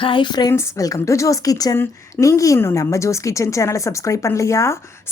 Hi friends welcome to Jo's kitchen நீங்கள் இன்னும் நம்ம ஜோஸ் கிச்சன் சேனலை சப்ஸ்கிரைப் பண்ணலையா?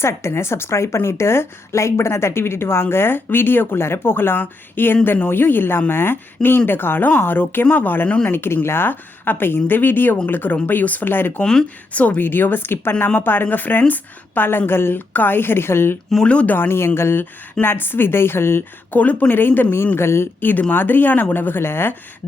சட்டுன்னு சப்ஸ்கிரைப் பண்ணிவிட்டு லைக் பட்டனை தட்டி விட்டுட்டு வாங்க. வீடியோக்குள்ளார போகலாம். எந்த நோயும் இல்லாமல் நீண்ட காலம் ஆரோக்கியமாக வாழணும்னு நினைக்கிறீங்களா? அப்போ இந்த வீடியோ உங்களுக்கு ரொம்ப யூஸ்ஃபுல்லாக இருக்கும். ஸோ வீடியோவை ஸ்கிப் பண்ணாமல் பாருங்கள் ஃப்ரெண்ட்ஸ் பழங்கள் காய்கறிகள் முழு தானியங்கள் நட்ஸ் விதைகள் கொழுப்பு நிறைந்த மீன்கள் இது மாதிரியான உணவுகளை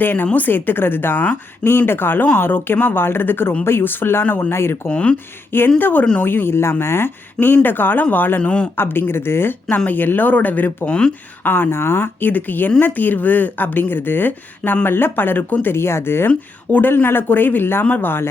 தினமும் சேர்த்துக்கிறது தான் நீண்ட காலம் ஆரோக்கியமாக வாழ்கிறதுக்கு ரொம்ப யூஸ்ஃபுல்லான ஒன்றா இருக்கும். எந்த ஒரு நோயும் இல்லாமல் நீண்ட காலம் வாழணும் அப்படிங்கிறது நம்ம எல்லோரோட விருப்பம். ஆனால் இதுக்கு என்ன தீர்வு அப்படிங்கிறது நம்மள பலருக்கும் தெரியாது. உடல் நலக்குறைவு இல்லாமல் வாழ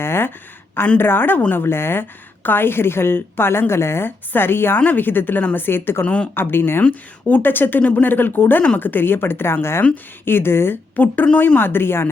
அன்றாட உணவில் காய்கறிகள் பழங்களை சரியான விகிதத்தில் நம்ம சேர்த்துக்கணும் அப்படின்னு ஊட்டச்சத்து நிபுணர்கள் கூட நமக்கு தெரியப்படுத்துகிறாங்க இது புற்றுநோய் மாதிரியான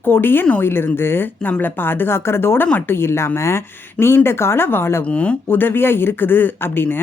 கொடிய நோயிலிருந்து நம்மளை பாதுகாக்கிறதோட மட்டும் இல்லாமல் நீண்ட கால வாழவும் உதவியாக இருக்குது அப்படின்னு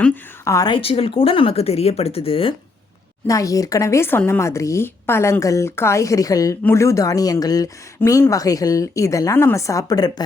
ஆராய்ச்சிகள் கூட நமக்கு தெரியப்படுத்துது. நான் ஏற்கனவே சொன்ன மாதிரி பழங்கள் காய்கறிகள் முழு தானியங்கள் மீன் வகைகள் இதெல்லாம் நம்ம சாப்பிட்றப்ப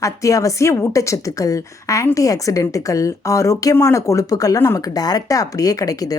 அத்தியாவசிய ஊட்டச்சத்துக்கள் ஆன்டி ஆக்சிடென்ட்டுகள் ஆரோக்கியமான கொழுப்புக்கள்லாம் நமக்கு டைரெக்டாக அப்படியே கிடைக்குது.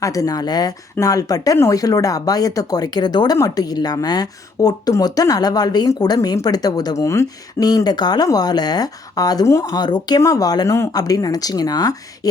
அதனால நாள்பட்ட நோய்களோட அபாயத்தை குறைக்கிறதோட மட்டும் இல்லாமல் ஒட்டுமொத்த நலவாழ்வையும் கூட மேம்படுத்த உதவும். நீண்ட காலம் வாழ அதுவும் ஆரோக்கியமாக வாழணும் அப்படின்னு நினச்சிங்கன்னா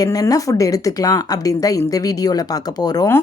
என்னென்ன ஃபுட் எடுத்துக்கலாம் அப்படின்னு தான் இந்த வீடியோவில் பார்க்க போகிறோம்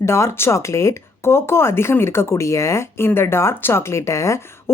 டார்க் சாக்லேட் கோகோ அதிகம் இருக்கக்கூடிய இந்த டார்க் சாக்லேட்டை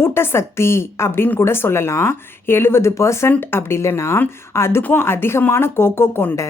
ஊட்டசக்தி அப்படின்னு கூட சொல்லலாம். எழுபது பர்சன்ட் அப்படி இல்லைன்னா அதுக்கும் அதிகமான கோகோ கொண்ட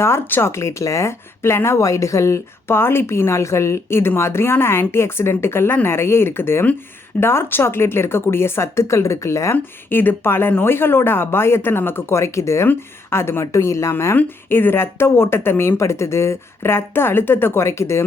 டார்க் சாக்லேட்டில் பிளனவாய்டுகள் பாலிபீனால்கள் இது மாதிரியான ஆன்டி ஆக்சிடென்ட்டுகள்லாம் நிறைய இருக்குது. டார்க் சாக்லேட்டில் இருக்கக்கூடிய சத்துக்கள் இருக்குல்ல இது பல நோய்களோட அபாயத்தை நமக்கு குறைக்குது. அது மட்டும் இல்லாமல் இது ரத்த ஓட்டத்தை மேம்படுத்துது ரத்த அழுத்தத்தை குறைக்குது.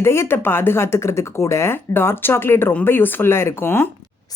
இதயத்தை பாதுகாத்துக்கிறதுக்கு கூட டார்க் சாக்லேட் ரொம்ப யூஸ்ஃபுல்லாக இருக்கும்.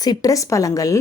சிட்ரஸ் பழங்கள்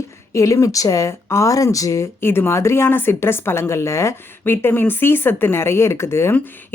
எலுமிச்சை ஆரஞ்சு இது மாதிரியான சிட்ரஸ் பழங்களில் விட்டமின் சி சத்து நிறைய இருக்குது.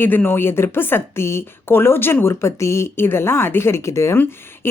இது நோய் எதிர்ப்பு சக்தி கொலோஜன் உற்பத்தி இதெல்லாம் அதிகரிக்குது.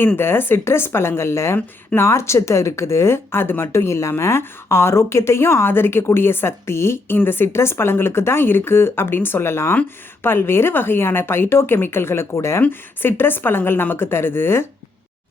இந்த சிட்ரஸ் பழங்களில் நார்ச்சத்து இருக்குது. அது மட்டும் இல்லாமல் ஆரோக்கியத்தையும் ஆதரிக்கக்கூடிய சக்தி இந்த சிட்ரஸ் பழங்களுக்கு தான் இருக்குது அப்படின்னு சொல்லலாம். பல்வேறு வகையான பைட்டோ கெமிக்கல்களை கூட சிட்ரஸ் பழங்கள் நமக்கு தருது.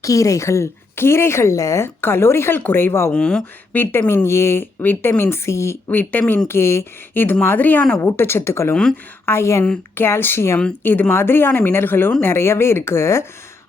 கீரைகள் கீரைகளில் கலோரிகள் குறைவாகவும் vitamin A vitamin C vitamin K இது மாதிரியான ஊட்டச்சத்துக்களும் அயன் கால்சியம் இது மாதிரியான மினல்களும் நிறையவே இருக்குது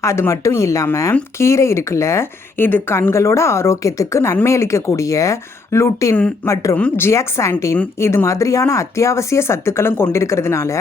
அது மட்டும் இல்லாமல் கீரை இருக்குல்ல இது கண்களோட ஆரோக்கியத்துக்கு நன்மை அளிக்கக்கூடிய லூட்டின் மற்றும் ஜியாக்சாண்டின் இது மாதிரியான அத்தியாவசிய சத்துக்களும் கொண்டிருக்கிறதுனால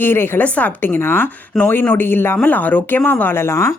கீரைகளை சாப்பிட்டிங்கன்னா நோய் நொடி இல்லாமல் ஆரோக்கியமாக வாழலாம்.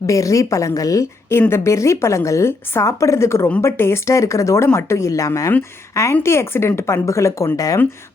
பெர்ரி பழங்கள் இந்த பெர்ரி பழங்கள் சாப்பிட்றதுக்கு ரொம்ப டேஸ்ட்டாக இருக்கிறதோட மட்டும் இல்லாமல் ஆன்டி ஆக்சிடென்ட் பண்புகளை கொண்ட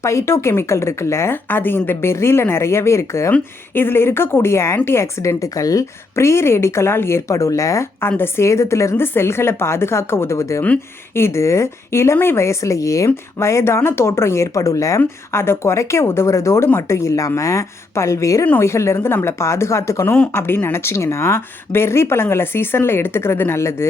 பைட்டோ கெமிக்கல் இருக்குல்ல அது இந்த பெர்ரியில் நிறையவே இருக்குது இதில் இருக்கக்கூடிய ஆன்டி ஆக்சிடென்ட்டுகள் ப்ரீ ரேடிக்கலால் ஏற்படுள்ள அந்த சேதத்திலிருந்து செல்களை பாதுகாக்க உதவுது. இது இளமை வயசுலேயே வயதான தோற்றம் ஏற்படுள்ள அதை குறைக்க உதவுறதோடு மட்டும் இல்லாமல் பல்வேறு நோய்கள்லேருந்து நம்மளை பாதுகாத்துக்கணும் அப்படின்னு நினச்சிங்கன்னா பெர்ரி பழங்களை சீசனில் எடுத்துக்கிறது நல்லது.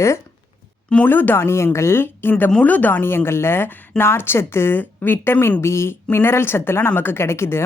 முழு தானியங்கள் இந்த முழு தானியங்களில் நார்ச்சத்து விட்டமின் பி மினரல் சத்துலாம் நமக்கு கிடைக்குது.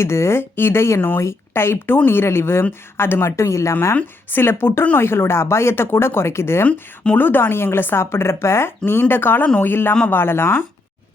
இது இதய நோய் டைப் டூ நீரிழிவு அது மட்டும் இல்லாமல் சில புற்றுநோய்களோட அபாயத்தை கூட குறைக்குது. முழு தானியங்களை சாப்பிட்றப்ப நீண்ட காலம் நோய் இல்லாமல் வாழலாம்.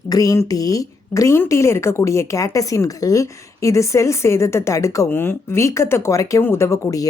க்ரீன் டீ க்ரீன் டீயில் இருக்கக்கூடிய கேட்டசின்கள் இது செல் சேதத்தை தடுக்கவும் வீக்கத்தை குறைக்கவும் உதவக்கூடிய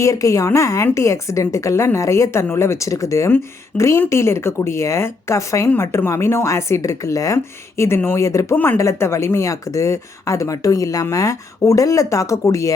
இயற்கையான ஆன்டி ஆக்சிடென்ட்டுகள்லாம் நிறைய தன்னுள்ள வச்சுருக்குது. க்ரீன் டீயில் இருக்கக்கூடிய கஃபைன் மற்றும் அமினோ ஆசிட் இருக்குல்ல இது நோய் எதிர்ப்பு மண்டலத்தை வலிமையாக்குது. அது மட்டும் இல்லாமல் உடலில் தாக்கக்கூடிய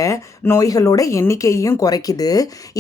நோய்களோட எண்ணிக்கையையும் குறைக்குது.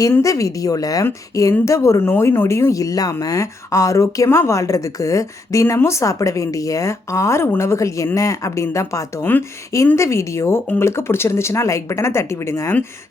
இந்த வீடியோவில் எந்த ஒரு நோய் நொடியும் இல்லாமல் ஆரோக்கியமாக வாழ்கிறதுக்கு தினமும் சாப்பிட வேண்டிய ஆறு உணவுகள் என்ன அப்படின்னு தான் பார்த்தோம். இந்த வீடியோ உங்களுக்கு பிடிச்சிருந்துச்சுன்னா லைக் பட்டனை தட்டி விடுங்க.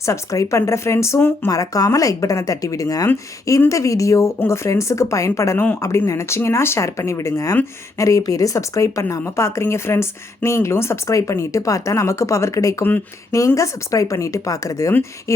சப்ஸ்கிரைப் பண்ணுற ஃப்ரெண்ட்ஸும் மறக்காமல் லைக் பட்டனை தட்டி விடுங்க. இந்த வீடியோ உங்கள் ஃப்ரெண்ட்ஸுக்கு பயன்படணும் அப்படின்னு நினச்சிங்கன்னா ஷேர் பண்ணி விடுங்க. நிறைய பேர் சப்ஸ்கிரைப் பண்ணாமல் பார்க்குறீங்க ஃப்ரெண்ட்ஸ் நீங்களும் சப்ஸ்கிரைப் பண்ணிவிட்டு பார்த்தா நமக்கு பவர் கிடைக்கும். நீங்கள் சப்ஸ்கிரைப் பண்ணிட்டு பார்க்குறது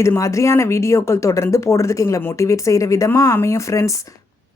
இது மாதிரியான வீடியோக்கள் தொடர்ந்து போடுறதுக்கு எங்களை மோட்டிவேட் செய்கிற விதமாக அமையும் ஃப்ரெண்ட்ஸ்